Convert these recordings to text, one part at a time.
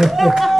Yeah.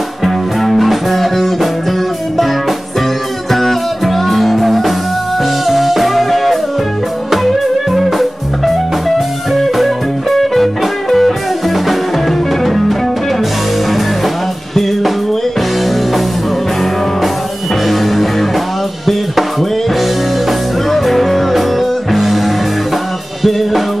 verão.